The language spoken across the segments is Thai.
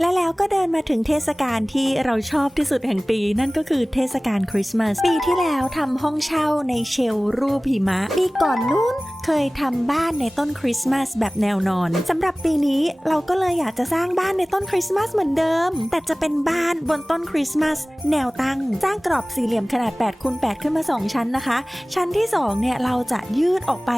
และแล้วก็เดินมาถึงเทศกาลที่เราชอบที่สุดแห่งปี นั่นก็คือเทศกาลคริสต์มาสปีที่แล้วทำห้องเช่าในเชลรูปหิมะ ปีก่อนนู้น เคยทำบ้านในต้นคริสต์มาสแบบแนวนอนสำหรับปีนี้เราก็เลยอยากจะสร้างบ้านในต้นคริสต์มาสเหมือนเดิม แต่จะเป็นบ้านบนต้นคริสต์มาสแนวตั้งสร้างกรอบสี่เหลี่ยมขนาด8คูณ8ขึ้นมา 2 ชั้นนะคะ ชั้นที่2เนี่ยเราจะยืดออกไป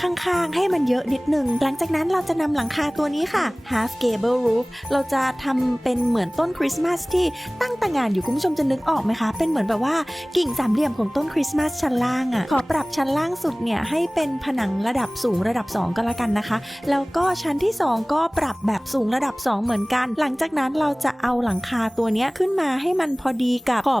ข้างๆ ให้มันเยอะนิดนึง หลังจากนั้นเราจะนำหลังคาตัวนี้ค่ะ half gable roof เราจะทำเป็นเหมือนต้นคริสต์มาสที่ตั้งตางานอยู่คุณผู้ชมจะนึกออกไหมคะ เป็นเหมือนแบบว่ากิ่งสามเหลี่ยมของต้นคริสต์มาสชั้นล่างอะ่ะขอปรับชั้นล่างสุดเนี่ยให้เป็นผนังระดับสูงระดับ 2 ก็แล้วกันนะคะ แล้วก็ชั้นที่ 2 ก็ปรับแบบสูงระดับ 2 เหมือนกัน หลังจากนั้นเราจะเอาหลังคาตัวนี้ขึ้นมาให้มันพอดีกับขอ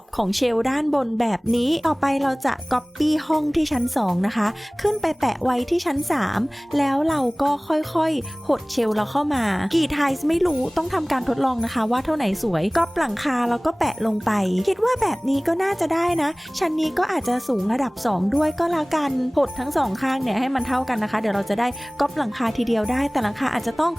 บของเชลด้านบนแบบนี้ ต่อไปเราจะก๊อปปี้ห้องที่ชั้น 2 นะคะ ขึ้นไปแปะไว้ที่ชั้น 3 แล้วเราก็ค่อยๆ หดเชลเราเข้ามา กี่ไทส์ไม่รู้ต้องทำการทดลองนะคะ ว่าเท่าไหนสวยก็หลังคาแล้วก็แปะลงไป คิดว่าแบบนี้ก็น่าจะได้นะ ชั้นนี้ก็อาจจะสูงระดับ 2 ด้วยก็แล้วกัน หดทั้งสองข้างเนี่ยให้มันเท่ากันนะคะ เดี๋ยวเราจะได้ก๊อปหลังคาทีเดียวได้ แต่หลังคาอาจจะต้อง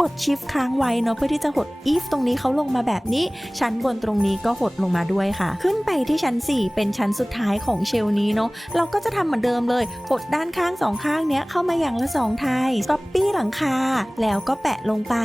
กดชิฟค้างไว้เนาะเพื่อที่จะหดอีฟตรงนี้เขาลงมาแบบนี้ ชั้นบนตรงนี้ก็หดลงมาด้วยค่ะ ขึ้นไปที่ชั้น 4 เป็นชั้นสุดท้ายของเชลนี้เนาะเราก็จะทำเหมือนเดิมเลยหดด้านข้างสองข้างเนี้ยเข้ามาอย่างละสองไทยก๊อปปี้หลังคา แล้วก็แปะลงไป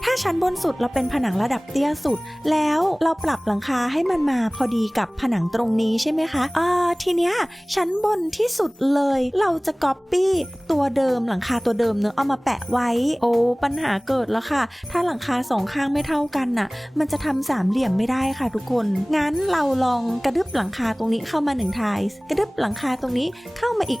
ถ้าชั้นบนสุดเราเป็นผนังระดับเตี้ยสุด แล้วเราปรับหลังคาให้มันมาพอดีกับผนังตรงนี้ใช่ไหมคะอ่าทีเนี้ยชั้นบนที่สุดเลย เราจะก๊อปปี้ตัวเดิมหลังคาตัวเดิมเนอเอามาแปะไว้ โอ้ปัญหาเกิดแล้วค่ะ ถ้าหลังคาสองข้างไม่เท่ากันน่ะ มันจะทำสามเหลี่ยมไม่ได้ค่ะทุกคน งั้นเราลองกระดึบหลังคาตรงนี้เข้ามาหนึ่งทายกระดึบหลังคาตรงนี้เข้ามาอีก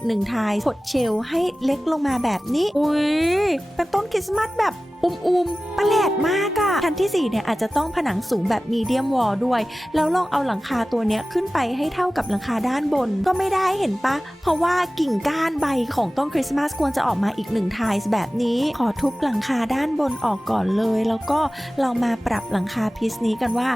หนึ่งทายกดเชลให้เล็กลงมาแบบนี้ อุ้ยเป็นต้นคริสต์มาสแบบ อุ้มๆประหลาดมากอะชั้นที่ 4 เนี่ยอาจจะต้องผนังสูงแบบมีเดียมวอลด้วย แล้วลองเอาหลังคาตัวเนี้ยขึ้นไปให้เท่ากับหลังคาด้านบน ก็ไม่ได้เห็นปะ เพราะว่ากิ่งก้านใบของต้นคริสต์มาสควรจะออกมาอีกหนึ่งทายแบบนี้ ขอทุบหลังคาด้านบนออกก่อนเลย แล้วก็เรามาปรับหลังคาพีซนี้กันว่า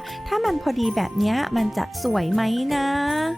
ถ้ามันพอดีแบบเนี้ยมันจะสวยไหมนะ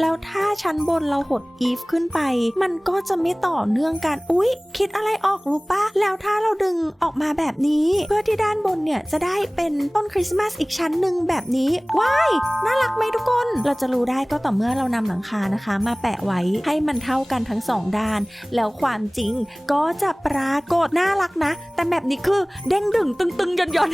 แล้วถ้าชั้นบนเราหดอีฟขึ้นไป มันก็จะไม่ต่อเนื่องกัน อุ๊ย คิดอะไรออกรู้ปะ แล้วถ้าเราดึงออกมาแบบนี้เพื่อที่ด้านบนเนี่ยจะได้เป็นต้นคริสต์มาสอีกชั้นหนึ่งแบบนี้ว้ายน่ารักไหมทุกคน เราจะรู้ได้ก็ต่อเมื่อเรานำหลังคานะคะ มาแปะไว้ให้มันเท่ากันทั้งสองด้าน แล้วความจริงก็จะปรากฏน่ารักนะ แต่แบบนี้คือเด้งดึงตึงตึงๆย่อนย่อน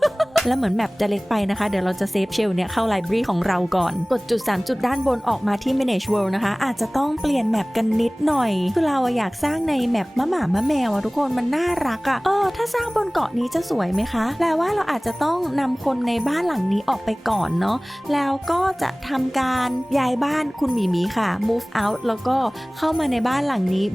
ๆแล้วเหมือนแมปจะเล็กไปนะคะ เดี๋ยวเราจะเซฟเชลเนี่ยเข้าไลบรารีของเราก่อน กดจุด 3 จุดด้านบนออกมาที่ manage world นะคะ อาจจะต้องเปลี่ยนแมปกันนิดหน่อย คือเราอะอยากสร้างในแมปมะหมามะแมวอะทุกคนมันน่ารักอะเออถ้าสร้างบนเกาะนี้จะสวยไหมคะแปลว่าเราอาจจะต้องนำคนในบ้านหลังนี้ออกไปก่อนเนาะแล้วก็จะทำการย้ายบ้านคุณหมีหมีค่ะ move out แล้วก็เข้ามาในบ้านหลังนี้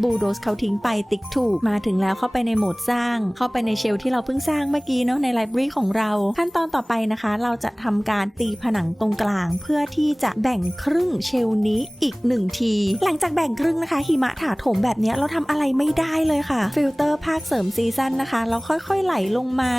บูโดสเขาทิ้งไปติ๊กถูกมาถึงแล้วเข้าไปในโหมดสร้าง เข้าไปในเชลที่เราเพิ่งสร้างเมื่อกี้เนาะในไลบรารีของเรา ขั้นตอนต่อไปนะคะ เราจะทำการตีผนังตรงกลาง เพื่อที่จะแบ่งครึ่งเชลนี้อีกหนึ่งที หลังจากแบ่งครึ่งนะคะหิมะถาถมแบบนี้เราทำอะไรไม่ได้เลยค่ะฟิลเตอร์ภาคเสริมซีซั่นนะคะแล้วค่อยๆไหลลงมา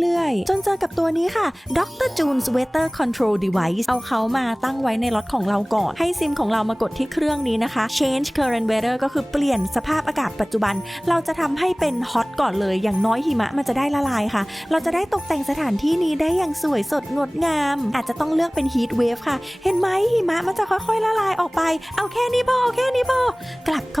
เรื่อยๆ จนเจอกับตัวนี้ค่ะ Dr. June's Weather Control Device เอาเขามาตั้งไว้ในรถของเราก่อน ให้ซิมของเรามากดที่เครื่องนี้นะคะ Change Current Weather ก็คือเปลี่ยนสภาพอากาศปัจจุบัน เราจะทำให้เป็นฮอตก่อนเลย อย่างน้อยหิมะมันจะได้ละลายค่ะ เราจะได้ตกแต่งสถานที่นี้ได้อย่างสวยสดงดงาม อาจจะต้องเลือกเป็น Heat Wave ค่ะ เห็นไหมหิมะมันจะค่อยๆละลายออกไป เอาแค่นี้พอเอาแค่นี้พอกลับเข้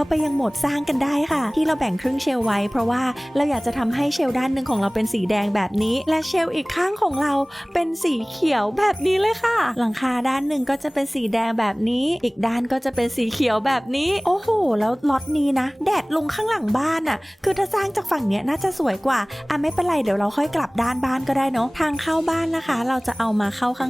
าไปยังโหมดสร้างกันได้ค่ะ ที่เราแบ่งครึ่งเชลไว้ เพราะว่าเราอยากจะทำให้เชลด้านหนึ่งของเราเป็นสีแดงแบบนี้ และเชลอีกข้างของเราเป็นสีเขียวแบบนี้เลยค่ะ หลังคาด้านหนึ่งก็จะเป็นสีแดงแบบนี้ อีกด้านก็จะเป็นสีเขียวแบบนี้ โอ้โห แล้วล็อตนี้นะ แดดลงข้างหลังบ้านอะ่ะ คือถ้าสร้างจากฝั่งเนี้ยน่าจะสวยกว่า อะไม่เป็นไรเดี๋ยวเราค่อยกลับด้านบ้านก็ได้เนาะ ทางเข้าบ้านนะคะ เราจะเอามาเข้าข้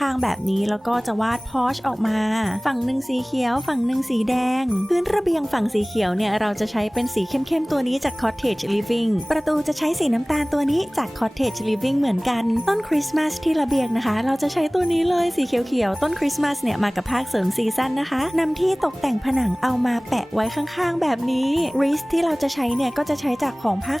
างๆแบบนี้ แล้วก็จะวาดพอชออกมา ฝั่งหนึ่งสีเขียว ฝั่งหนึ่งสีแดง พื้นระเบียงฝั่งสีเขียวเนี่ยเราจะใช้เป็นสีเข้มๆตัวนี้จาก Cottage Living ประตูจะใช้สีน้ำตาลตัวนี้จาก Cottage Living เหมือนกันต้นคริสต์มาสที่ระเบียงนะคะ เราจะใช้ตัวนี้เลยสีเขียวๆ ต้นคริสต์มาสเนี่ยมากับภาคเสริมซีซั่นนะคะนำที่ตกแต่งผนังเอามาแปะไว้ข้างๆ แบบนี้ริสที่เราจะใช้เนี่ยก็จะใช้จากของภาค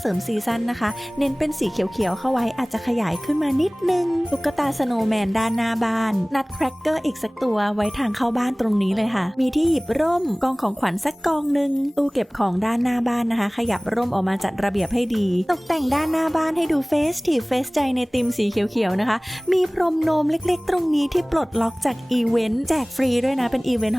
เสริมซีซั่นนะคะ เน้นเป็นสีเขียวๆเข้าไว้อาจจะขยายขึ้นมานิดนึงตุ๊กตาสโนว์แมนด้านหน้าบ้านนัดแครกเกอร์อีกสักตัวไว้ทางเข้าบ้านตรงนี้เลยค่ะ มีที่หยิบร่มกองของขวัญสักกองหนึ่งตู้เก็บของด้านหน้าบ้านนะคะ ขยับร่มออกมาจัดระเบียบให้ดี ตกแต่งด้านหน้าบ้านให้ดูเฟสทีฟเฟสใจในติมสีเขียวๆนะคะ มีพรมโนมเล็กๆ ตรงนี้ที่ปลดล็อกจากอีเวนต์แจกฟรีด้วยนะ เป็นอีเวนต์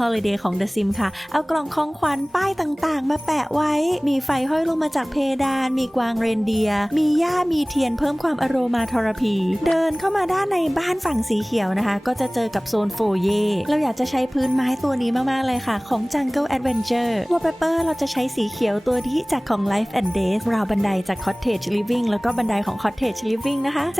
ฮอลิเดย์ของ The Sim ค่ะ เอากล่องของขวัญป้ายต่างๆ มาแปะไว้ มีไฟห้อยลงมาจากเพดาน มีกวางเรนเดียร์มีหญ้ามีเทียนเพิ่มความอโรมาทรพี เดินเข้ามาด้านในบ้านฝั่งสีเขียวนะคะ ก็จะเจอกับโซนโฟเย่เราอยากจะใช้พื้นไม้ตัวนี้มากๆเลยค่ะ ของ Jungle Adventure Wallpaper เราจะใช้สีเขียวตัวที่จากของ Life and Days ราวบันไดจาก Cottage Living แล้วก็บันไดของ Cottage Living นะคะ ใ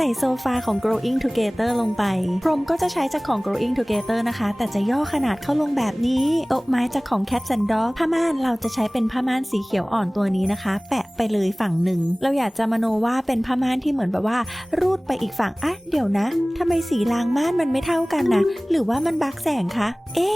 ส่โซฟาของ Growing Together ลงไป พรมก็จะใช้จากของ Growing Together นะคะ แต่จะย่อขนาดเข้าลงแบบนี้ โต๊ะไม้จากของ Cat and Dog ผ้าม่านเราจะใช้เป็นผ้าม่านสีเขียวอ่อนตัวนี้นะคะ แปะไปเลยฝั่งหนึ่ง เราอยากจะมโนว่าเป็นผ้าม่านที่เหมือนแบบว่า รูดไปอีกฝั่ง อะ เดี๋ยวนะทำไมสีรางม่านมันไม่เท่ากันนะ หรือว่ามันบักแสงคะ เอ๊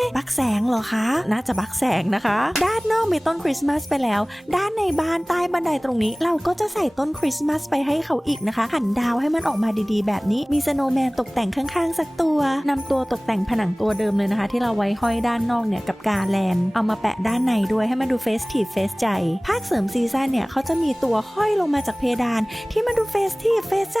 ะบักแสงเหรอคะ น่าจะบักแสงนะคะ ด้านนอกมีต้นคริสต์มาสไปแล้ว ด้านในบ้านใต้บันไดตรงนี้ เราก็จะใส่ต้นคริสต์มาสไปให้เขาอีกนะคะหันดาวให้มันออกมาดีๆ แบบนี้มีสโนว์แมนตกแต่งข้างๆ สักตัวนำตัวตกแต่งผนังตัวเดิมเลยนะคะ ที่เราไว้ห้อยด้านนอกเนี่ยกับกาแลนเอามาแปะด้านในด้วยให้มันดูเฟสทีฟเฟสใจ ภาคเสริมซีซั่นเนี่ยเขาจะมีตัวห้อยลงมาจากเพดาน ที่มันดูเฟสทีฟเฟสใจ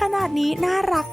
ขนาดนี้น่ารัก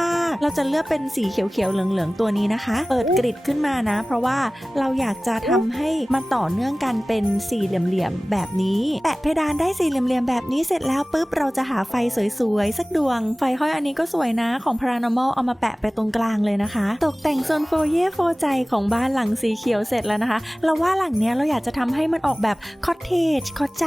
มากๆ เราจะเลือกเป็นสีเขียวๆเหลืองๆตัวนี้นะคะ เปิดกริดขึ้นมานะ เพราะว่าเราอยากจะทำให้มันต่อเนื่องกันเป็นสี่เหลี่ยมๆแบบนี้แปะเพดานได้สี่เหลี่ยมๆแบบนี้เสร็จแล้วปุ๊บเราจะหาไฟสวยๆ สักดวง ไฟห้อยอันนี้ก็สวยนะของ Paranormal เอามาแปะไปตรงกลางเลยนะคะ ตกแต่งโซนโฟเย่โฟใจของบ้านหลังสีเขียวเสร็จแล้วนะคะ เราว่าหลังเนี้ยเราอยากจะทำให้มันออกแบบคอ t เทจคอใจ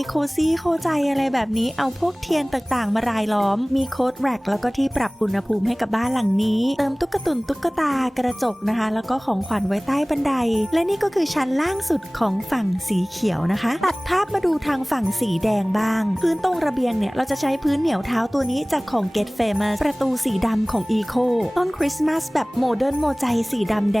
โคซี่โคใจอะไรแบบนี้เอาพวกเทียนต่างๆ มารายล้อม มีโค้ดแร็กแล้วก็ที่ปรับอุณหภูมิให้กับบ้านหลังนี้ เติมตุ๊กตุนตุ๊กตากระจกนะคะ แล้วก็ของขวัญไว้ใต้บันได และนี่ก็คือชั้นล่างสุดของฝั่งสีเขียวนะคะ ตัดภาพมาดูทางฝั่งสีแดงบ้าง พื้นตรงระเบียงเนี่ยเราจะใช้พื้นเหนียวเท้าตัวนี้จากของ Get Famous ประตูสีดำของ Eco ต้นคริสต์มาสแบบโมเดิร์นโมใจสีดำแด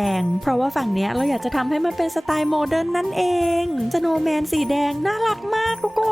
ง เพราะว่าฝั่งเนี้ยเราอยากจะทำให้มันเป็นสไตล์โมเดิร์นนั่นเองสโนว์แมนสีแดงน่ารักมาก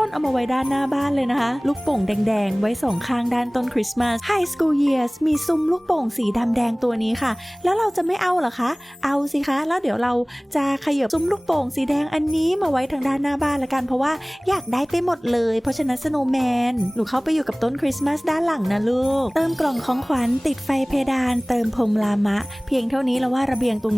นเอามาไว้ด้านหน้าบ้านเลยนะคะ ลูกโป่งแดง ๆ ไว้สองข้างด้านต้นคริสต์มาส High School Years มีซุ้มลูกโป่งสีดำแดงตัวนี้ค่ะ แล้วเราจะไม่เอาเหรอคะ เอาสิคะ แล้วเดี๋ยวเราจะขยับซุ้มลูกโป่งสีแดงอันนี้มาไว้ทางด้านหน้าบ้านละกัน เพราะว่าอยากได้ไปหมดเลย เพราะฉะนั้นสโนว์แมนหนูเข้าไปอยู่กับต้นคริสต์มาสด้านหลังนะลูก เติมกล่องของขวัญติดไฟเพดาน เติมพรมลามะ เพียงเท่านี้แล้วว่าระเบียงตรง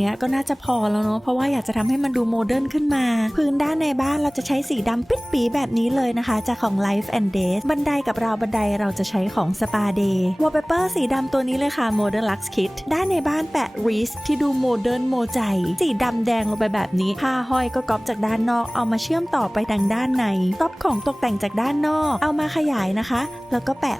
นี้ก็น่าจะพอแล้วเนาะเพราะว่าอยากจะทำให้มันดูโมเดิร์นขึ้นมา พื้นด้านในบ้านเราจะใช้สีดำปิดปีแบบนี้เลยนะคะจากของ Life and Days บันไดกับราวบันไดเราจะใช้ของ Spa Day Wallpaper สีดำตัวนี้เลยค่ะ Modern Lux Kit ด้านในบ้านแปะ r e e s ที่ดูโมเดิร์นโมใจ สีดำแดงลงไปแบบนี้ผ้าห้อยก็ก๊อปจากด้านนอกเอามาเชื่อมต่อไปทางด้านในก๊อปของตกแต่งจากด้านนอกเอามาขยายนะคะ แล้วก็แปะ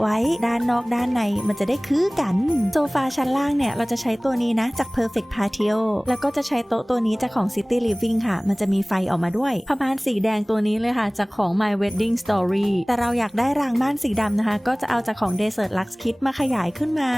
ไว้ด้านนอกด้านในมันจะได้คือกันโซฟาชั้นล่างเนี่ยเราจะใช้ตัวนี้นะจาก Perfect Patio แล้วก็จะใช้โต๊ะตัวนี้จากของ City Living ค่ะ มันจะมีไฟออกมาด้วยผ้าม่านสีแดงตัวนี้เลยค่ะจากของ My Wedding Story แต่เราอยากได้รางม่านสีดำนะคะ ก็จะเอาจากของ Desert Lux Kit มาขยายขึ้นมา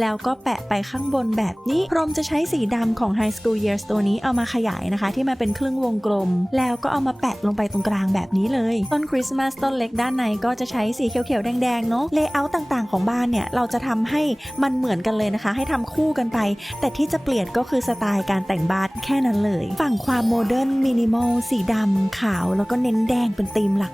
แล้วก็แปะไปข้างบนแบบนี้พรมจะใช้สีดำของ High School Years ตัวนี้เอามาขยายนะคะ ที่มันเป็นครึ่งวงกลม แล้วก็เอามาแปะลงไปตรงกลางแบบนี้เลย ต้นคริสต์มาสต้นเล็กด้านในก็จะใช้สีเขียวๆ แดงๆ เนาะเลเยอร์ต่างๆ ของบ้านเนี่ย เราจะทำให้มันเหมือนกันเลยนะคะ ให้ทำคู่กันไป แต่ที่จะเปลี่ยนก็คือสไตล์การแต่งบ้านแค่นั้นเลย ฝั่งความโมเดิร์นมินิมอลสีดำขาวแล้วก็เน้นแดงเป็นธีมลัก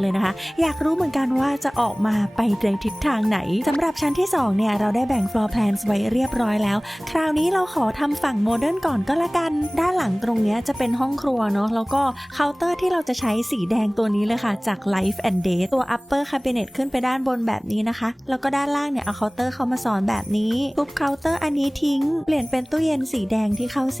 เลยนะคะ อยากรู้เหมือนกันว่าจะออกมาไปในทิศทางไหนสำหรับชั้นที่สองเนี่ยเราได้แบ่ง floor plans ไว้เรียบร้อยแล้ว คราวนี้เราขอทำฝั่งโมเดิร์นก่อนก็แล้วกัน ด้านหลังตรงเนี้ยจะเป็นห้องครัวเนาะแล้วก็เคาน์เตอร์ที่เราจะใช้สีแดงตัวนี้เลยค่ะ จาก Life and Day ตัว upper cabinet ขึ้นไปด้านบนแบบนี้นะคะ แล้วก็ด้านล่างเนี่ยเอาเคาน์เตอร์เข้ามาสอนแบบนี้ทุบเคาน์เตอร์อันนี้ทิ้ง เปลี่ยนเป็นตู้เย็นสีแดงที่เข้าเซ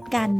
ตกัน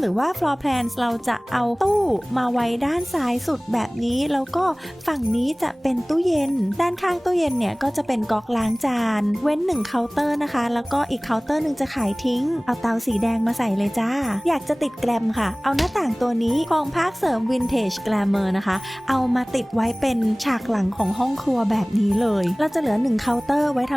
หรือว่า floor plans เราจะเอาตู้มาไว้ด้านซ้ายสุดแบบนี้แล้วก็ฝั่งนี้จะเป็นตู้เย็น ด้านข้างตู้เย็นเนี่ยก็จะเป็นก๊อกล้างจาน เว้นหนึ่งเคาน์เตอร์นะคะ แล้วก็อีกเคาน์เตอร์หนึ่งจะขายทิ้ง เอาเตาสีแดงมาใส่เลยจ้า อยากจะติดแกรมค่ะ เอาหน้าต่างตัวนี้ของภาคเสริม Vintage Glamour นะคะ เอามาติดไว้เป็นฉากหลังของห้องครัวแบบนี้เลย เราจะเหลือหนึ่งเคาน์เตอร์ไว้ท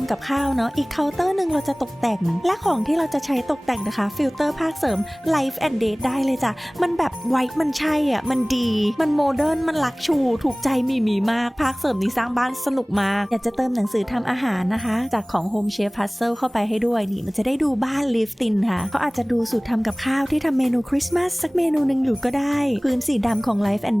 ำกับข้าวเนาะ อีกเคาน์เตอร์หนึ่งเราจะตกแต่ง และของที่เราจะใช้ตกแต่งนะคะฟิลเตอร์ภาคเสริม Life and Date ได้เลยจ้ะ มันแบบไวท์มันใช่อะ มันดี มันโมเดิร์น มันลักชู ถูกใจมีมีมาก ภาคเสริมนี้สร้างบ้านสนุกมาก อยากจะเติมหนังสือทำอาหารนะคะ จากของ Home Chef Puzzle เข้าไปให้ด้วยนี่ มันจะได้ดูบ้าน Live In ค่ะ เขาอาจจะดูสูตรทำกับข้าวที่ทำเมนูคริสต์มาสสักเมนูหนึ่งอยู่ก็ได้ พื้นสีดำของ Life and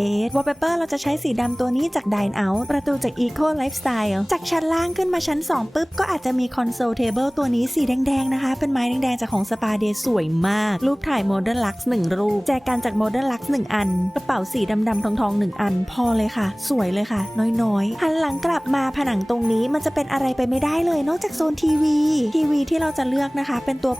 Date Wallpaper เราจะใช้สีดำตัวนี้จาก Dine Out ประตูจาก Eco Lifestyle จากชั้นล่างขึ้นมาชั้น 2ปุ๊บก็อาจจะมี Console Table ตัวนี้สีแดงๆนะคะ เป็นไม้แดงๆจากของ Spa Day สวยมาก รูปถ่าย Modern Lux หนึ่งรูป แจกันจาก Modern Lux หนึ่งอัน กระเป๋าสีดำๆทองๆหนึ่งอัน พอเลยค่ะสวยเลยค่ะ น้อยๆหันหลังกลับมาผนังตรงนี้มันจะเป็นอะไรไปไม่ได้เลย นอกจากโซนทีวีทีวีที่เราจะเลือกนะคะ เป็นตัว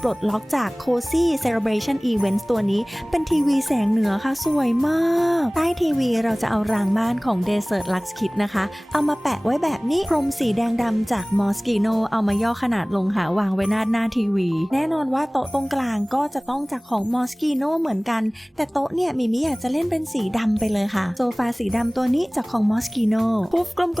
ปลดล็อกจาก Cozy Celebration Events ตัวนี้ เป็นทีวีแสงเหนือค่ะ สวยมาก ใต้ทีวีเราจะเอารางม่านของ Desert Lux Kit นะคะ เอามาแปะไว้แบบนี้พรมสีแดงดำจาก Moschino เอามาย่อขนาดลงหาวางไว้หน้าหน้าทีวี แน่นอนว่าโต๊ะตรงกลางก็จะต้องจากของ Moschino เหมือนกัน แต่โต๊ะเนี่ยมิมิอยากจะเล่นเป็นสีดำไปเลยค่ะ โซฟาสีดำตัวนี้จากของ Moschino พุฟก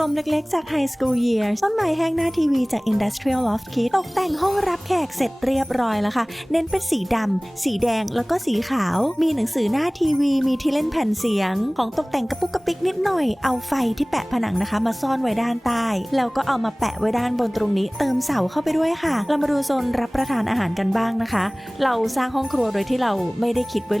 ลมๆ เล็กๆ จาก High School Years ต้นไม้แห้งหน้าทีวีจาก Industrial Loft Kit ตกแต่งห้องรับแขกเสร็จเรียบร้อยแล้วค่ะ เน้นเป็นสีดำ สีแดง แล้วก็สีขาว มีหนังสือหน้าทีวี มีที่เล่นแผ่นเสียง ของตกแต่งกระปุกกระปิกนิดหน่อย เอาไฟที่แปะผนังนะคะ มาซ่อนไว้ด้านใต้ แล้วก็เอามาแปะไว้ด้านบนตรงนี้ เติมเสาเข้าไปด้วยค่ะ เรามาดูโซนรับประทานอาหารกันบ้างนะคะ เราสร้างห้องครัวโดยที่เราไม่ได้คิดไว้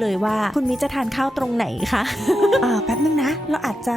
เลยว่า คุณมิจะทานข้าวตรงไหนคะแป๊บนึงนะ เราอาจจะ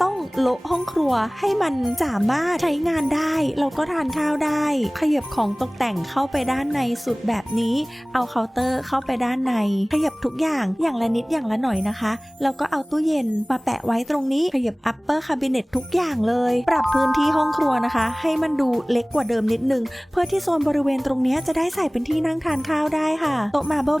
ต้องโละห้องครัวให้มันสามารถใช้งานได้เราก็ทานข้าวได้ ขยับของตกแต่งเข้าไปด้านในสุดแบบนี้ เอาเคาน์เตอร์เข้าไปด้านใน ขยับทุกอย่างอย่างละนิดอย่างละหน่อยนะคะแล้วก็เอาตู้เย็นมาแปะไว้ตรงนี้ขยับ upper cabinet ทุกอย่างเลย ปรับพื้นที่ห้องครัวนะคะ ให้มันดูเล็กกว่าเดิมนิดนึง เพื่อที่โซนบริเวณตรงนี้จะได้ใส่เป็นที่นั่งทานข้าวได้ค่ะ โต๊ะ Marble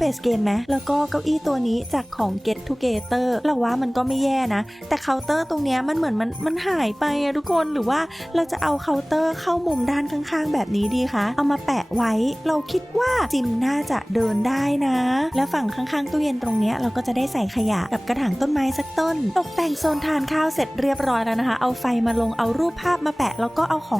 Base Game ไหมแล้วก็เก้าอี้ตัวนี้จากของ Get Together เราว่ามันก็ไม่แย่นะ แต่เคาน์เตอร์ตรงเนี้ยมันเหมือนมันมันหายไปอะทุกคนหรือว่าเราจะเอาเคาน์เตอร์เข้ามุมด้านข้างๆ แบบนี้ดีคะเอามาแปะไว้เราคิดว่าจิมน่าจะเดินได้นะ แล้วฝั่งข้างๆตู้เย็นตรงเนี้ยเราก็จะได้ใส่ขยะกับกระถางต้นไม้สักต้น ตกแต่งโซนทานข้าวเสร็จเรียบร้อยแล้วนะคะ เอาไฟมาลงเอารูปภาพมาแปะ แล้วก็เอาขอ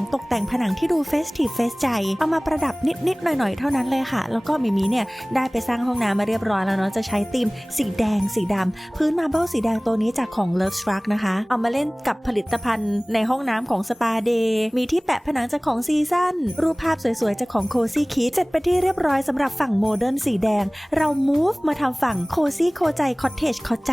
งตกแต่งผนังที่ดูเฟสทีฟเฟสใจ เอามาประดับนิดๆหน่อยๆเท่านั้นเลยค่ะ แล้วก็มิมีเนี่ยได้ไปสร้างห้องน้ำมาเรียบร้อยแล้วเนาะจะใช้ธีมสีแดงสีดำพื้นมาเบิลสีแดงตัวนี้จากของ Love Struck นะคะเอามาเล่นกับผลิตภัณฑ์ในห้องน้ำของ Spa Day มีที่แปะผนังจากของซีซันรูปภาพสวยๆจากของ Cozy Kit เสร็จไปที่เรียบร้อยสำหรับฝั่งโมเดิร์นสีแดง เรา move มาทำฝั่ง Cozy โคใจ Cottage คอใจ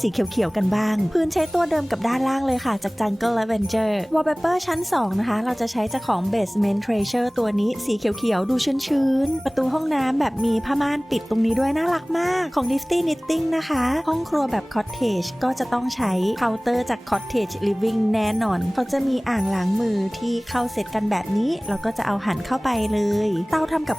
สีเขียวๆกันบ้าง พื้นใช้ตัวเดิมกับด้านล่างเลยค่ะ จาก Jungle Avenger Wallpaper ชั้น 2 นะคะ เราจะใช้จากของ Basement Treasure ตัวนี้สีเขียวๆ ดูชื้นๆ ประตูห้องน้ำแบบมีผ้าม่านปิดตรงนี้ด้วยน่ารักมากของ Nifty Knitting นะคะ ห้องครัวแบบ Cottage ก็จะต้องใช้เคาน์เตอร์จาก Cottage Living แน่นอน เขาจะมีอ่างล้างมือที่เข้าเสร็จกันแบบนี้ เราก็จะเอาหันเข้าไปเลย เตาทำกับ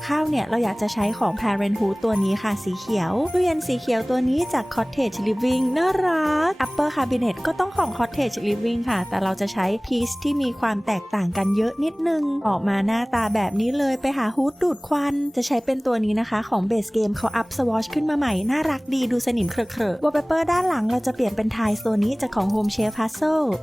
ข้าวเนี่ย เราอยากจะใช้ของ Parenthood ตัวนี้ค่ะสีเขียวตู้เย็นสีเขียวตัวนี้จาก Cottage Living น่ารัก Upper Cabinet ก็ต้องของ Cottage Living ค่ะ แต่เราจะใช้ piece ที่มีความแตกต่างกันเยอะนิดนึง ออกมาหน้าตาแบบนี้เลยไปหาฮูดดูดควัน จะใช้เป็นตัวนี้นะคะของ Base Game เขาอัพสวอชขึ้นมาใหม่ น่ารักดีดูสนิมเครอะๆ Wallpaper ด้านหลังเราจะเปลี่ยนเป็นไทยตัวนี้จากของ Home Chef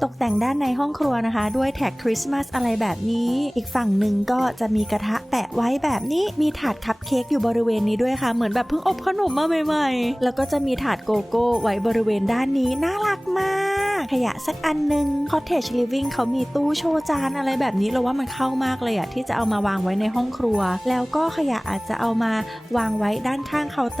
ตกแต่งด้านในห้องครัวนะคะ ด้วยแท็กคริสต์มาสอะไรแบบนี้ อีกฝั่งหนึ่งก็จะมีกระทะแปะไว้แบบนี้มีถาดคัพเค้กอยู่บริเวณนี้ด้วยค่ะ เหมือนแบบเพิ่งอบขนมมาใหม่ๆ แล้วก็จะมีถาดโกโก้ไว้บริเวณด้านนี้น่ารักมาก ขยะสักอันหนึ่ง Cottage Living เขามีตู้โชว์จานอะไรแบบนี้เราว่ามันเข้ามากเลยอะที่จะเอามาวางไว้ในห้องครัว แล้วก็ขยะอาจจะเอามาวางไว้ด้านข้างเคาน์เต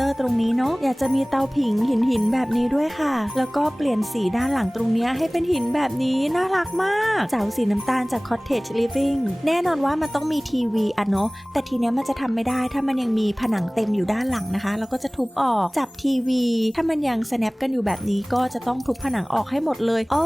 อร์ตรงนี้เนาะอยากจะมีเตาผิงหินหินแบบนี้ด้วยค่ะ แล้วก็เปลี่ยนสีด้านหลังตรงนี้ให้เป็นหินแบบนี้น่ารักมากเสาสีน้ำตาลจาก Cottage Living แน่นอนว่ามันต้องมีทีวีอะเนาะแต่ทีเนี้ยมันจะทำไม่ได้ถ้ามันยังมีผนังเต็มอยู่ด้านหลังนะคะแล้วก็จะทุบออกจับทีวี ถ้ามันยัง snap กันอยู่แบบนี้ก็จะต้องทุบผนังออกให้หมดเลยโอ้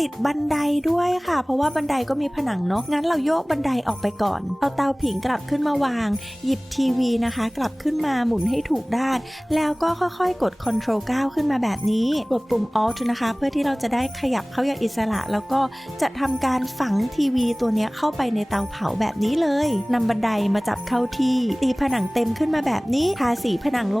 ติดบันไดด้วยค่ะ เพราะว่าบันไดก็มีผนังเนาะงั้นเราโยกบันไดออกไปก่อน เอาเตาผิงกลับขึ้นมาวาง หยิบทีวีนะคะ กลับขึ้นมาหมุนให้ถูกด้าน แล้วก็ค่อยๆ กด Ctrl 9 ขึ้นมาแบบนี้กดปุ่ม Alt นะคะ เพื่อที่เราจะได้ขยับเข้าอย่างอิสระ แล้วก็จะทำการฝังทีวีตัวเนี้ยเข้าไปในเตาเผาแบบนี้เลยนำบันไดมาจับเข้าที่ตีผนังเต็มขึ้นมาแบบนี้ทาสีผนังล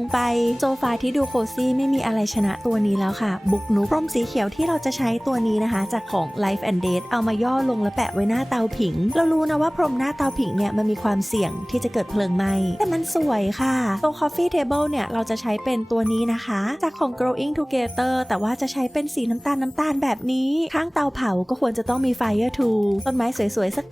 งไป โซฟาที่ดูโคซี่ไม่มีอะไรชนะตัวนี้แล้วค่ะ บุกนุกร่มสีเขียวที่เราจะใช้ช้ตัวนี้นะคะจากของ Life and Date เอามาย่อลงแล้วแปะไว้หน้าเตาผิง เรารู้นะว่าพรมหน้าเตาผิงเนี่ยมันมีความเสี่ยงที่จะเกิดเพลิงไหม้แต่มันสวยค่ะตัว Coffee Table เนี่ยเราจะใช้เป็นตัวนี้นะคะ จากของ Growing Together แต่ว่าจะใช้เป็นสีน้ำตาลน้ำตาลแบบนี้ ข้างเตาเผาก็ควรจะต้องมี Fire Tool ต้นไม้สวยๆ สัก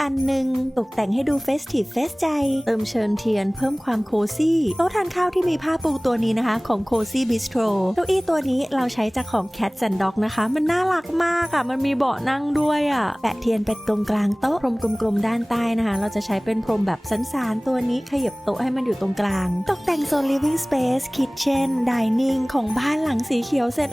อันหนึ่งตกแต่งให้ดู Festive Fest ใจ เติมเชิญเทียนเพิ่มความโคซี่โต๊ะทานข้าวที่มีผ้าปูตัวนี้นะคะ ของ Cozy Bistro เก้าอี้ตัวนี้เราใช้จากของ Cat and Dog นะคะ มันน่ารักมากอะ่ะ มันมีเบาะนั่งด้วยอะ่ะ แปะเทียนไปตรงกลางโต๊ะพรมกลมๆด้านใต้นะคะ เราจะใช้เป็นพรมแบบสันสานๆตัวนี้ขยับโต๊ะให้มันอยู่ตรงกลาง ตกแต่งโซน living space kitchen dining ของบ้านหลังสีเขียวเสร็จ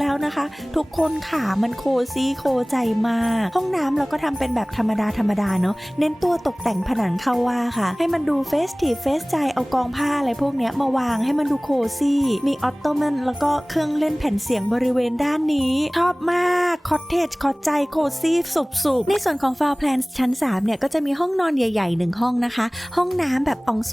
แล้วนะคะ ทุกคนขามันโคซี่โคใจมาก ห้องน้ำเราก็ทำเป็นแบบธรรมดาธรรมดาเนาะเน้นตัวตกแต่งผนังเข้าว่าค่ะ ให้มันดูเฟสทีฟเฟสใจเอากองผ้าอะไรพวกเนี้ยมาวางให้มันดูโคซี่ มีออตโตมันแล้วก็เครื่องเล่นแผ่นเสียงบริเวณด้านนี้ ชอบมากอ t เทจคอใจโคซี่สุบๆในส่วนของฟาวแพลนชั้น 3 เนี่ย ก็จะมีห้องนอนใหญ่ๆ 1 ห้องนะคะ ห้องน้ำแบบองส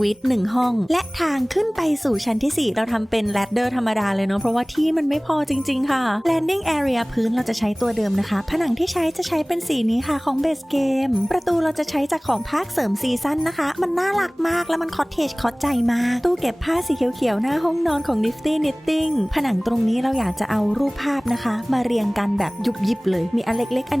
วีท1ห้อง และทางขึ้นไปสู่ชั้นที่ 4 เราทำเป็นแ a ดเดอร์ธรรมดาเลยเนาะเพราะว่าที่มันไม่พอจริง ๆ ค่ะ landing area พื้นเราจะใช้ตัวเดิมนะคะ ผนังที่ใช้จะใช้เป็นสีนี้ค่ะของเบสเกมประตูเราจะใช้จากของภาคเสริมซีซั่นนะคะ มันน่ารักมากแล้วมันคอ t เทจคอใจมาก ตู้เก็บผ้าสีเขียวๆหน้าห้องนอนของ Nifty Knitting ผนังตรงนี้เราอยากจะเอารูปภาพนะคะ มาเรียงกันแบบยุบยิบเลย มีอันเล็กๆ อัน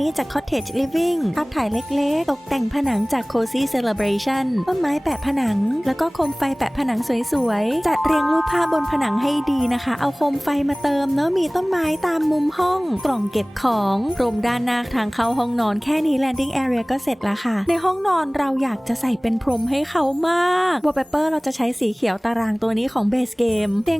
นี้จาก Cottage Living ภาพถ่ายเล็กๆ ตกแต่งผนังจาก Cozy Celebration ต้นไม้แปะผนัง แล้วก็โคมไฟแปะผนังสวยๆ จัดเรียงรูปภาพบนผนังให้ดีนะคะ เอาโคมไฟมาเติมเนอะมีต้นไม้ตามมุมห้อง กล่องเก็บของรมด้านหน้าทางเข้าห้องนอนแค่นี้ landing area ก็เสร็จแล้วค่ะ ในห้องนอนเราอยากจะใส่เป็นพรมให้เขามาก wallpaper เราจะใช้สีเขียวตารางตัวนี้ของ base game เตีย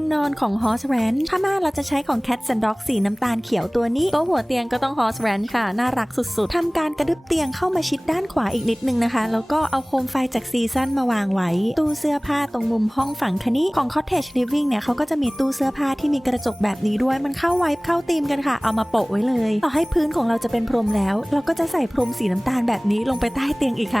งนอนของ horse ranch ผ้าม่านเราจะใช้ของ cat and dog สีน้ำตาลเขียวตัวนี้โต๊ะหัวเตียงก็ต้อง horse ranch ค่ะ น่ารักสุดๆทำการกระดึบเตียงเข้ามาชิดด้านขวาอีกนิดนึงนะคะ แล้วก็เอาโคมไฟจากซีซั่นมาวางไว้ ตู้เสื้อผ้าตรงมุมห้องฝั่งคณิของ cottage living เนี่ยเขาก็จะมีตู้เสื้อผ้าที่มีกระจกแบบนี้ด้วยมันเข้าไว้เข้าธีมกันค่ะ เอามาโปะไว้เลย ต่อให้พื้นของเราจะเป็นพรมแล้ว เราก็จะใส่พรมสีน้ำตาลแบบนี้ลงไปใต้เตียงอีกค่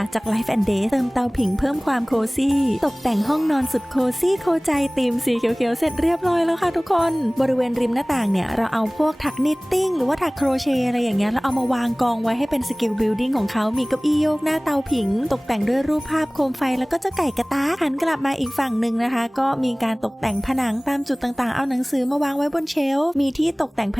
ะ จาก Life and Day เติมเตาผิงเพิ่มความโคซี่ ตกแต่งห้องนอนสุดโคซี่โคใจธีมสีเขียวๆเสร็จเรียบร้อยแล้วค่ะทุกคน บริเวณริมหน้าต่างเนี่ยเราเอาพวกถักนิตติ้งหรือว่าถักโครเชอะไรอย่างเงี้ยแล้วเอามาวางกองไว้ให้เป็นสกิลบิลดิ้งของเขามีเก้าอี้โยกหน้าเตาผิง ตกแต่งด้วยรูปภาพโคมไฟแล้วก็เจะไก่กระตากหันกลับมาอีกฝั่งหนึ่งนะคะ ก็มีการตกแต่งผนังตามจุดต่างๆ เอาหนังสือมาวางไว้บนเชลมีที่ตกแต่งผ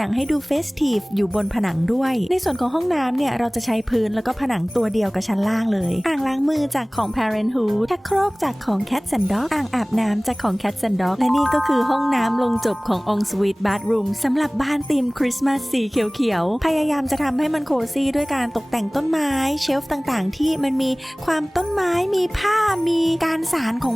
นังให้ดูเฟสทีฟอยู่บนผนังด้วย ในส่วนของห้องน้ำเนี่ยเราจะใช้พื้นแล้วก็ผนังตัวเดียวกับชั้นล่างเลย อ่างล้างมือจากของ Parenthood ชักโครกจากของ Cat and Dog อ่างอาบน้ำจากของ Cat and Dog และนี่ก็คือห้องน้ำลงจบของ On Sweet Bathroom สำหรับบ้านธีมคริสต์มาสสีเขียวพยายามจะทำให้มันโคซี่ด้วยการตกแต่งต้นไม้เชลฟ์ต่างๆ ที่มันมีความต้นไม้มีผ้ามีการสารของ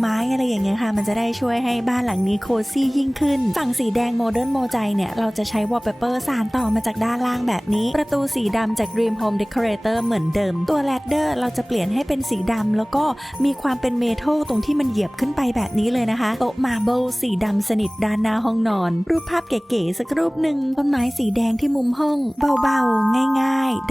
ไม้อะไรอย่างเงี้ยค่ะ มันจะได้ช่วยให้บ้านหลังนี้โคซี่ยิ่งขึ้น ฝั่งสีแดงโมเดิร์นโมใจเนี่ย เราจะใช้วอลเปเปอร์สารต่อมาจากด้านล่างแบบนี้ ประตูสีดำจาก Dream Home Decorator เหมือนเดิม ตัวแรดเดอร์เราจะเปลี่ยนให้เป็นสีดำแล้วก็มีความเป็นเมทัลตรงที่มันเหยียบขึ้นไปแบบนี้เลยนะคะ โต๊ะมาเบิลสีดำสนิทด้านหน้าห้องนอน รูปภาพเก๋ๆสักรูปหนึ่งต้นไม้สีแดงที่มุมห้องเบาๆ ง่ายๆ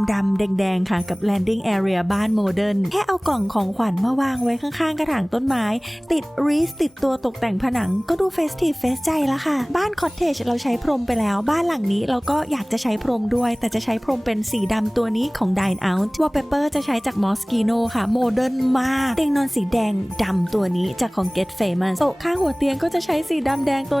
ดำๆ แดงๆ ค่ะกับ landing area บ้านโมเดิร์นแค่เอากล่องของขวัญมาวางไว้ข้างๆ กระถางต้นไม้ ติดรีสติดตัวตกแต่งผนังก็ดูเฟสทีฟเฟสใจแล้วค่ะ บ้านคอ t เทจเราใช้พรมไปแล้ว บ้านหลังนี้เราก็อยากจะใช้พรมด้วย แต่จะใช้พรมเป็นสีดำตัวนี้ของ Dine Out Wallpaper จะใช้จาก Moschino ค่ะโมเดิร์นมากเตียงนอนสีแดงดำตัวนี้จากของ Get Famous โต๊ะข้างหัวเตียงก็จะใช้สีดำแดงตัว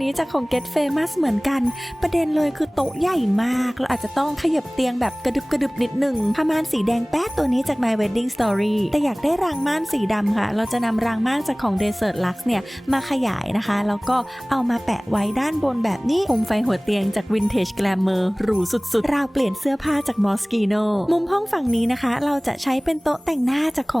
นี้จากของ Get Famous เหมือนกัน ประเด็นเลยคือโต๊ะใหญ่มากเราอาจจะต้องขยับเตียงแบบกระดึบกระดึบนิดหนึ่งผ้าม่านสีแดงแป๊ดตัวนี้จาก My Wedding Story แต่อยากได้รางม่านสีดำค่ะ เราจะนำรางม่านจากของ Desert Lux เนี่ย มาขยายนะคะ แล้วก็เอามาแปะไว้ด้านบนแบบนี้โคมไฟหัวเตียงจาก Vintage Glamour หรูสุดๆ ราวเปลี่ยนเสื้อผ้าจาก Moschino มุมห้องฝั่งนี้นะคะ เราจะใช้เป็นโต๊ะแต่งหน้าจากขอ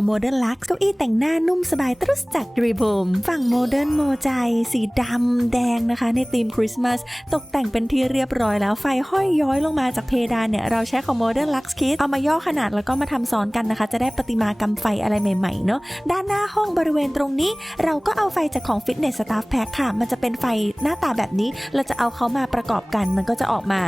ง Modern Lux เก้าอี้แต่งหน้านุ่มสบายตรุษจาก Dream Home ฝั่ง Modern โมใจสีดำแดงนะคะ ในธีมคริสต์มาสตกแต่งเป็นที่เรียบร้อยแล้วไฟห้อยย้อยลงมาจากเพดานเนี่ยเราใช้ของ Modern Lux Kit เอามาย่อขนาดแล้วก็มาทำซ้อนกันนะคะ จะได้ประติมากรรมไฟอะไรใหม่ๆเนาะด้านหน้าห้องบริเวณตรงนี้ เราก็เอาไฟจากของ Fitness Staff Pack ค่ะ มันจะเป็นไฟหน้าตาแบบนี้ เราจะเอาเขามาประกอบกัน มันก็จะออกมา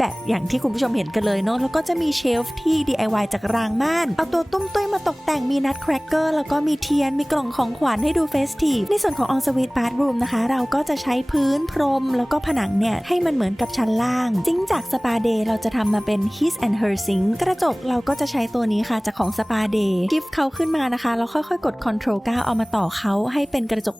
แบบอย่างที่คุณผู้ชมเห็นกันเลยเนาะแล้วก็จะมีเชลฟ์ที่ DIY จากรางม่าน เอาตัวตุ้มตุ้ยมาตกแต่งมีนัทแครกเกอร์แล้วก็มีเทียนมีกล่องของขวัญให้ดูเฟสทีฟในส่วนของ On Sweet Bathroom นะคะ เราก็จะใช้พื้นพรม แล้วก็ผนังเนี่ยให้มันเหมือนกับชั้นล่างจิ้งจากสปาเดย์เราจะทำำมาเป็น his and her sink กระจกเราก็จะใช้ตัวนี้ค่ะจากของสปาเดย์ชิฟเขาขึ้นมานะคะแล้วค่อยๆ กด Ctrl 9 เอามาต่อเขาให้เป็นกระจก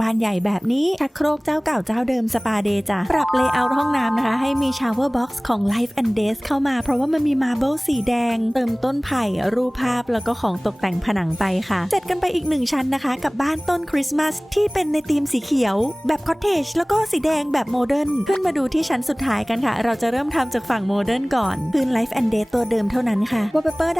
บานใหญ่แบบนี้ชักโครกเจ้าเก่าเจ้าเดิมสปาเดย์จ้ะปรับเลเยอร์ห้องน้ำนะคะ ให้มี shower box ของ Life and Days เข้ามาเพราะว่ามันมี marble สีแดง เติมต้นไผ่รูปภาพแล้วก็ของตกแต่งผนังไปค่ะ เสร็จกันไปอีกหนึ่งชั้นนะคะ กับบ้านต้นคริสต์มาสที่เป็นในธีมสีเขียว แบบคอ t เทจแล้วก็สีแดงแบบโมเดิร์นขึ้นมาดูที่ชั้นสุดท้ายกันค่ะ เราจะเริ่มทำจากฝั่งโมเดิร์นก่อนพื้น Life and Day ตัวเดิมเท่านั้นค่ะวอลเปเปอร์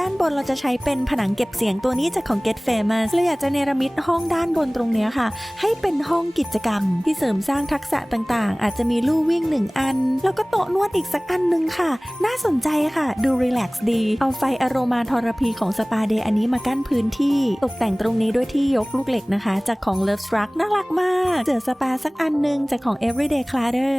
ด้านบนเราจะใช้เป็นผนังเก็บเสียงตัวนี้จากของ Get Famous เลยอยากจะเนรมิตห้องด้านบนตรงเนี้ยค่ะ ให้เป็นห้องกิจกรรม ที่เสริมสร้างทักษะต่างๆ อาจจะมีลู่วิ่งหนึ่งอัน แล้วก็โต๊ะนวดอีกสักอันหนึงค่ะ น่าสนใจค่ะ ดูรีแลกซ์ดี เอาไฟอโรมาทอรพีของสปาเดย์อันนี้มากั้นพื้นที่ ตกแต่งตรงนี้ด้วยที่ยกลูกเหล็กนะคะ จากของ Love Struck น่ารักมากเจอสปาสักอันหนึงจากของ Everyday Clutter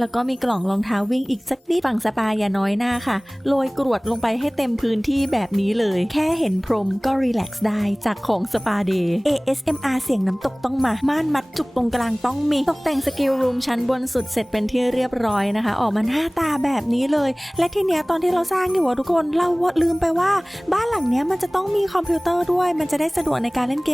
แล้วก็มีกล่องรองเท้าวิ่งอีกสักนิดฝั่งสปาอย่าน้อยหน้าค่ะโรยกรวดลงไปให้เต็มพื้นที่แบบนี้เลย แค่เห็นพรมก็รีแลกซ์ได้จากของสปาเดย์ ASMR เสียงน้ำตกต้องมา ม่านมัดจุกตรงกลางต้องมี ตกแต่งสกิลรูมชั้นบนสุดเสร็จเป็นที่เรียบร้อยนะคะ ออกมาหน้าตาแบบนี้เลย และทีเนี้ยตอนที่เราสร้างอยู่อะทุกคนเราลืมไปว่า บ้านหลังเนี้ยมันจะต้องมีคอมพิวเตอร์ด้วย มันจะได้สะดวกในการเล่นเก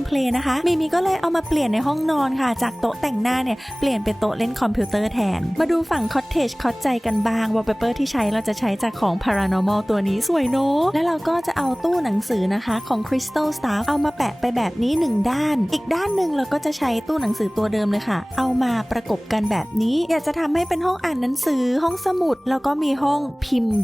มเพลย์นะคะมิมีก็เลยเอามาเปลี่ยนในห้องนอนค่ะ จากโต๊ะแต่งหน้าเนี่ยเปลี่ยนเป็นโต๊ะเล่นคอมพิวเตอร์แทน มาดูฝั่งคอ t เทจคอ t ใจกันบ้างวอลเปเปอร์ที่ใช้เราจะใช้จากของ paranormal ตัวนี้สวยเนอะแล้วเราก็จะเอาตู้หนังสือนะคะของ Crystal Staff เอามาแปะไปแบบนี้หนึ่งด้าน อีกด้านหนึ่งเราก็จะใช้ตู้หนังสือตัวเดิมเลยค่ะ เอามาประกบกันแบบนี้ อยากจะทำให้เป็นห้องอ่านหนังสือห้องสมุด แล้วก็มีห้องพิมพ์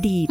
ดีด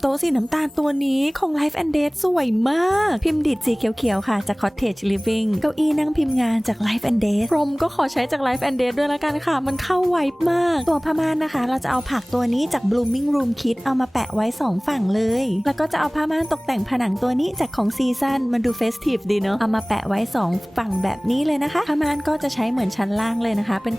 โต๊ะสีน้ำตาลตัวนี้ของ Life and Death สวยมาก พิมพ์ดีดสีเขียวๆค่ะจาก Cottage Living เก้าอี้นั่งพิมพ์งานจาก Life and Death พรมก็ขอใช้จาก Life and Death ด้วยละกันค่ะ มันเข้าไวมาก ตัวผ้าม่านนะคะ เราจะเอาผักตัวนี้จาก Blooming Room Kit เอามาแปะไว้2ฝั่งเลย แล้วก็จะเอาผ้าม่านตกแต่งผนังตัวนี้จากของซีซันมันดูเฟสทีฟดีเนาะเอามาแปะไว้2ฝั่งแบบนี้เลยนะคะผ้าม่านก็จะใช้เหมือนชั้นล่างเลยนะคะ เป็น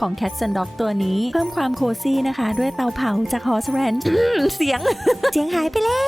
ของ Cat and Dog ตัวนี้ เพิ่มความโคซี่นะคะ ด้วยเตาเผาจาก Horse Ranch เสียง เสียงหายไปแล้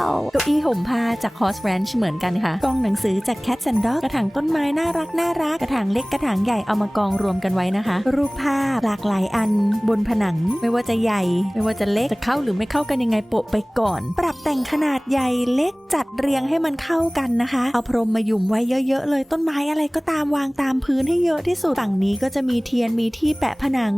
วเก้าอี้ห่มผ้าจาก Horse Ranch เหมือนกันค่ะ กล่องหนังสือจาก Cat and Dog กระถางต้นไม้น่ารักน่ารัก กระถางเล็กกระถางใหญ่เอามากองรวมกันไว้นะคะ รูปภาพหลากหลายอัน บนผนัง ไม่ว่าจะใหญ่ ไม่ว่าจะเล็ก จะเข้าหรือไม่เข้ากันยังไงโปะไปก่อน ปรับแต่งขนาดใหญ่เล็กจัดเรียงให้มันเข้ากันนะคะ เอาพรมมาหยุ่มไว้เยอะๆ เลยต้นไม้อะไรก็ตามวางตามพื้นให้เยอะที่สุดฝั่งนี้ก็จะมีเทียนมีที่แปะผนัง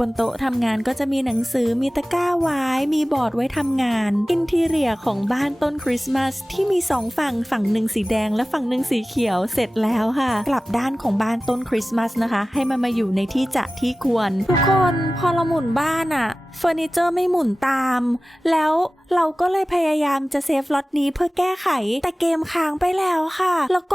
บนโต๊ะทำงานก็จะมีหนังสือมีตะกร้าไว้ มีบอร์ดไว้ทำงาน อินทีเรียของบ้านต้นคริสต์มาสที่มีสองฝั่งฝั่งหนึ่งสีแดงและฝั่งหนึ่งสีเขียวเสร็จแล้วค่ะ กลับด้านของบ้านต้นคริสต์มาสนะคะ ให้มันมาอยู่ในที่จะที่ควร ทุกคนพอเราหมุนบ้านอะเฟอร์นิเจอร์ไม่หมุนตาม แล้วเราก็เลยพยายามจะเซฟล็อตนี้เพื่อแก้ไข แต่เกมค้างไปแล้วค่ะ เราก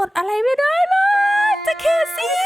ดอะไรไม่ได้เลยจะเคซี่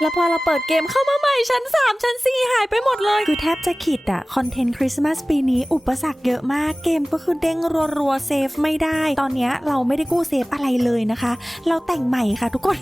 แล้วพอเราเปิดเกมเข้ามาใหม่ชั้น 3 ชั้น 4 หายไปหมดเลย คือแทบจะขิดอะคอนเทนต์คริสต์มาสปีนี้อุปสรรคเยอะมากเกมก็คือเด้งรัวๆเซฟไม่ได้ ตอนนี้เราไม่ได้กู้เซฟอะไรเลยนะคะ เราแต่งใหม่ค่ะทุกคน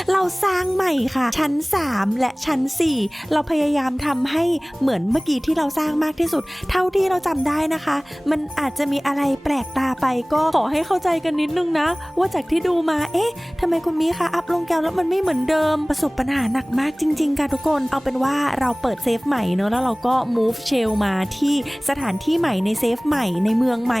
เราสร้างใหม่ค่ะ ชั้น 3 และชั้น 4 เราพยายามทำให้เหมือนเมื่อกี้ที่เราสร้างมากที่สุด เท่าที่เราจำได้นะคะ มันอาจจะมีอะไรแปลกตาไปก็ขอให้เข้าใจกันนิดนึงนะ ว่าจากที่ดูมาเอ๊ะทำไมคุณมีคะอัพลงแก้วแล้วมันไม่เหมือนเดิมประสบปัญหาหนักมากจริง ๆค่ะทุกคนเอาเป็นว่าเราเปิดเซฟใหม่เนอะแล้วเราก็ move shell มาที่สถานที่ใหม่ในเซฟใหม่ในเมืองใหม่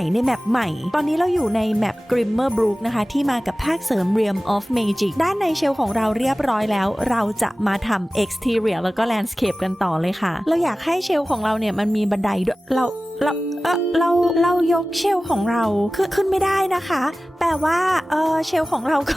ในแมปใหม่ ตอนนี้เราอยู่ในแมป Grimmer Brook นะคะ ที่มากับภาคเสริม Realm of Magic ด้านในเชลของของเราเรียบร้อยแล้ว เราจะมาทำ exterior แล้วก็ landscape กันต่อเลยค่ะ เราอยากให้เชลของเราเนี่ยมันมีบันไดด้วยเราเราเออเราเรายกเชลของเราขึ้นขึ้นไม่ได้นะคะ แปลว่าเออเชลของเราก็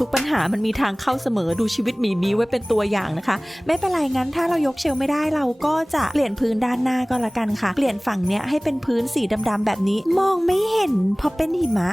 ทุกปัญหามันมีทางเข้าเสมอดูชีวิตหมีมีไว้เป็นตัวอย่างนะคะ ไม่เป็นไรงั้นถ้าเรายกเชลไม่ได้เราก็จะเปลี่ยนพื้นด้านหน้าก็แล้วกันค่ะ เปลี่ยนฝั่งเนี้ยให้เป็นพื้นสีดำๆแบบนี้ มองไม่เห็นเพราะเป็นหิมะ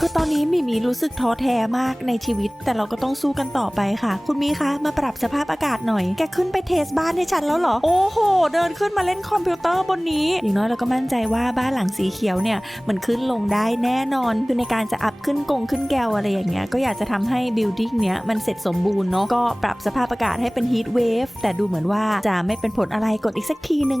คือตอนนี้มีมีรู้สึกท้อแท้มากในชีวิต แต่เราก็ต้องสู้กันต่อไปค่ะ คุณมีคะมาปรับสภาพอากาศหน่อย แกขึ้นไปเทสบ้านให้ฉันแล้วเหรอ โอ้โห เดินขึ้นมาเล่นคอมพิวเตอร์บนนี้ อย่างน้อยเราก็มั่นใจว่าบ้านหลังสีเขียวเนี่ยมันขึ้นลงได้แน่นอน คือในการจะอัพขึ้นกงขึ้นแก้วอะไรอย่างเงี้ย ก็อยากจะทำให้บิลดิ้งเนี้ยมันเสร็จสมบูรณ์เนาะ ก็ปรับสภาพอากาศให้เป็นฮีทเวฟ แต่ดูเหมือนว่าจะไม่เป็นผลอะไร กดอีกสักทีนึง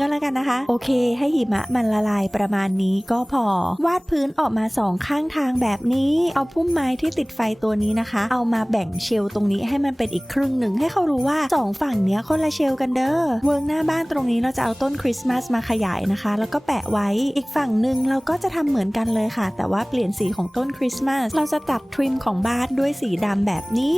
ก็แล้วกันนะคะ โอเค ให้หิมะมันละลายประมาณนี้ก็พอ วาดพื้นออกมาสองข้างางทางแบบนี้ เอาพุ่มไม้ที่ติดไฟตัวนี้นะคะ เอามาแบ่งเชลตรงนี้ให้มันเป็นอีกครึ่งหนึ่งให้เขารู้ว่าสองฝั่งเนี้ยคนละเชลกันเด้อเวิร์กหน้าบ้านตรงนี้เราจะเอาต้นคริสต์มาสมาขยายนะคะ แล้วก็แปะไว้อีกฝั่งหนึ่งเราก็จะทำเหมือนกันเลยค่ะ แต่ว่าเปลี่ยนสีของต้นคริสต์มาสเราจะตัดทริมของบ้านด้วยสีดำแบบนี้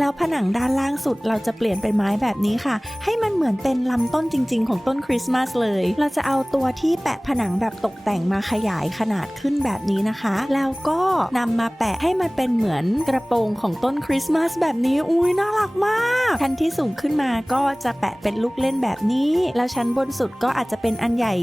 แล้วผนังด้านล่างสุดเราจะเปลี่ยนเป็นไม้แบบนี้ค่ะ ให้มันเหมือนเป็นลำต้นจริง ๆ ของต้นคริสต์มาสเลย เราจะเอาตัวที่แปะผนังแบบตกแต่งมาขยายขนาดขึ้นแบบนี้นะคะ แล้วก็็นำมาแปะให้มันเป็นเหมือนกระโปรงของต้นคริสต์มาสแบบนี้อุ้ยน่ารักมากชั้นที่สูงขึ้นมาก็จะแปะเป็นลูกเล่นแบบนี้ แล้วชั้นบนสุดก็อาจจะเป็นอันใหญ่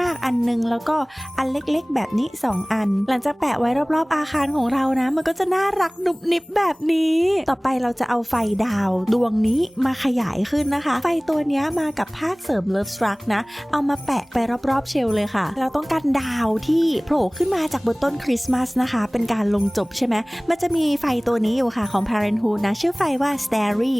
มาก ๆ อันนึง แล้วก็อันเล็กๆ แบบนี้ 2 อัน หลังจากแปะไว้รอบๆ อาคารของเรานะ มันก็จะน่ารักนุบนิบแบบนี้ ต่อไปเราจะเอาไฟดาวดวงนี้มาขยายขึ้นนะคะ ไฟตัวนี้มากับภาคเสริม Love Struck นะ เอามาแปะไปรอบๆเชลเลยค่ะ เราต้องการดาวที่โผล่ขึ้นมาจากบนต้นคริสต์มาสนะคะเป็นการลงจบใช่ไหมมันจะมีไฟตัวนี้อยู่ค่ะของ Parenthood นะ ชื่อไฟว่า Starry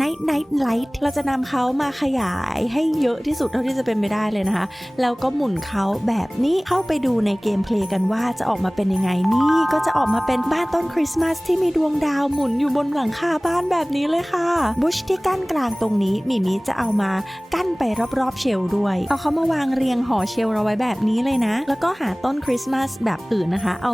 Night Night Light เราจะนำเขามาขยายให้เยอะที่สุดเท่าที่จะเป็นไปได้เลยนะคะ แล้วก็หมุนเขาแบบนี้เข้าไปดูในเกมเพลย์กันว่าจะออกมาเป็นยังไงนี่ก็จะออกมาเป็นบ้านต้นคริสต์มาสที่มีดวงดาวหมุนอยู่บนหลังคาบ้านแบบนี้เลยค่ะบุชที่กั้นกลางตรงนี้มิมิจะเอามากั้นไปรอบๆเชลฟ์ด้วยเอาเขามาวางเรียงหอเชลฟ์เราไว้แบบนี้เลยนะ แล้วก็หาต้นคริสต์มาสแบบอื่นนะคะ เอา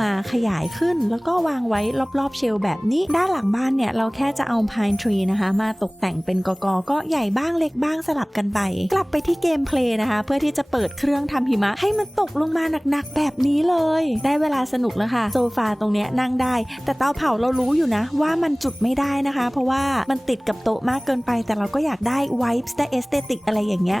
มาขยายขึ้น แล้วก็วางไว้รอบๆเชลแบบนี้ ด้านหลังบ้านเนี่ยเราแค่จะเอา Pine Tree นะคะ มาตกแต่งเป็นกอกๆก็ใหญ่บ้างเล็กบ้างสลับกันไป กลับไปที่เกมเพลย์นะคะ เพื่อที่จะเปิดเครื่องทำหิมะ ให้มันตกลงมาหนักๆแบบนี้เลย ได้เวลาสนุกแล้วค่ะ โซฟาตรงเนี้ยนั่งได้ แต่เตาเผาเรารู้อยู่นะ ว่ามันจุดไม่ได้นะคะ เพราะว่ามันติดกับโต๊ะมากเกินไป แต่เราก็อยากได้ไวป์ได้เอสเตติกอะไรอย่างเงี้ย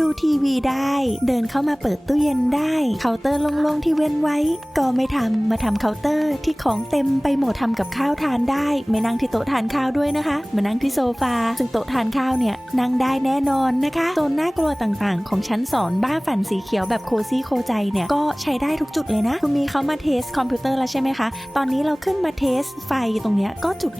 ดูทีวีได้ เดินเข้ามาเปิดตู้เย็นได้ เคาน์เตอร์โล่งๆที่เว้นไว้ ก็ไม่ทำมาทำเคาน์เตอร์ที่ของเต็มไปหมดทำกับข้าวทานได้ไม่นั่งที่โต๊ะทานข้าวด้วยนะคะมานั่งที่โซฟาซึ่งโต๊ะทานข้าวเนี่ยนั่งได้แน่นอนนะคะโซนน่ากลัวต่างๆ ของชั้นสอนบ้านฝันสีเขียวแบบโคซี่โคใจเนี่ยก็ใช้ได้ทุกจุดเลยนะคุณมีเขามาเทสคอมพิวเตอร์แล้วใช่ไหมคะ ตอนนี้เราขึ้นมาเทสไฟตรงเนี้ยก็จุด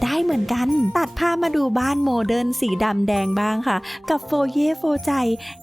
ได้เหมือนกัน ตัดภาพมาดูบ้านโมเดิร์นสีดำแดงบ้างค่ะ กับโฟเย่โฟใจ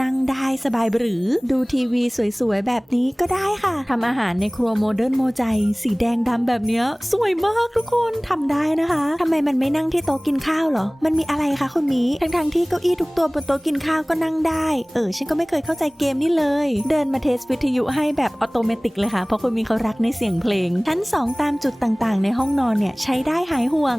นั่งได้สบายหรือ ดูทีวีสวยๆ แบบนี้ก็ได้ค่ะทำอาหารในครัวโมเดิร์นโมใจ สีแดงดำแบบเนี้ยสวยมากทุกคนทำได้นะคะทำไมมันไม่นั่งที่โต๊ะกินข้าวหรอ มันมีอะไรคะคุณหมีทั้งๆที่เก้าอี้ทุกตัวบนโต๊ะกินข้าวก็นั่งได้ เออฉันก็ไม่เคยเข้าใจเกมนี้เลย เดินมาเทสวิทยุให้แบบออโตเมติกเลยค่ะ เพราะคุณมีเขารักในเสียงเพลง ชั้นสองตามจุดต่างๆ ในห้องนอนเนี่ยใช้ได้หายห่วง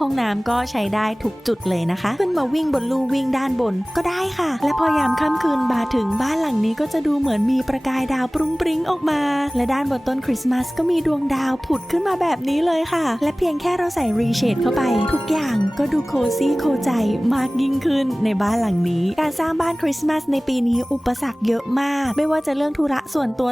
ห้องน้ำก็ใช้ได้ทุกจุดเลยนะคะ ขึ้นมาวิ่งบนลู่วิ่งด้านบนก็ได้ค่ะ และพอยามค่ำคืนมาถึงบ้านหลังนี้ก็จะดูเหมือนมีประกายดาวปรุงปริ้งออกมา และด้านบนต้นคริสต์มาสก็มีดวงดาวผุดขึ้นมาแบบนี้เลยค่ะ และเพียงแค่เราใส่รีเชดเข้าไป ทุกอย่างก็ดูโคซี่โคใจมากยิ่งขึ้นในบ้านหลังนี้ การสร้างบ้านคริสต์มาสในปีนี้อุปสรรคเยอะมาก ไม่ว่าจะเรื่องธุระส่วนตัว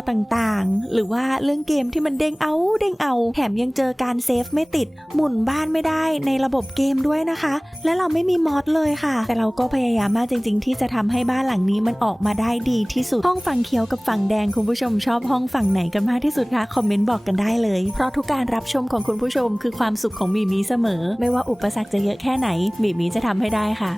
ต่างๆ หรือว่าเรื่องเกมที่มันเด้งเอาเด้งเอาแถมยังเจอการเซฟไม่ติด หมุนบ้านไม่ได้ในระบบเกมด้วยนะคะ และเราไม่มีมอดเลยค่ะ แต่เราก็พยายามมากจริง ๆ ที่จะทำให้บ้านหลังนี้มันออกมาได้ดีที่สุดห้องฝั่งเขียวกับฝั่งแดงคุณผู้ชมชอบห้องฝั่งไหนกันมากที่สุดคะคอมเมนต์บอกกันได้เลย เพราะทุกการรับชมของคุณผู้ชม คือความสุขของมีมีเสมอ ไม่ว่าอุปสรรคจะเยอะแค่ไหนมีมีจะทำให้ได้ค่ะ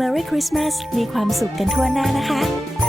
Merry Christmas มีความสุขกันทั่วหน้านะคะ